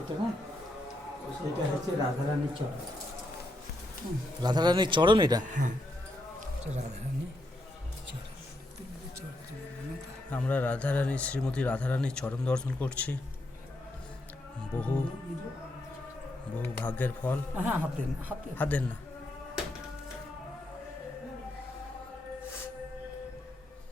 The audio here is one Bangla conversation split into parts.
এটা না এটা হচ্ছে রাধারানীর চরণ। রাধারানীর চরণ এটা? হ্যাঁ রাধারানী আমরা রাধারানী শ্রীমতী রাধারানীর চরণ দর্শন করছি। বহু বহু ভাগ্যের ফল। হ্যাঁ হাত দেন না।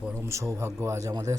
পরম সৌভাগ্য আজ আমাদের।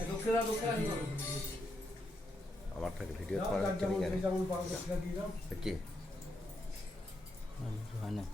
বান্দরে আমারটাকে ভিডিও করা যাচ্ছে না কেন কি হয় না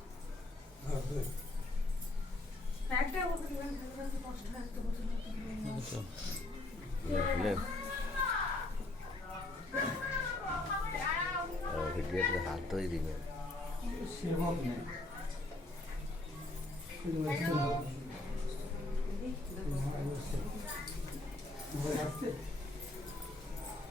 খুলে ও ভিডিওতে হাত ধরে দিবে সেবক নেই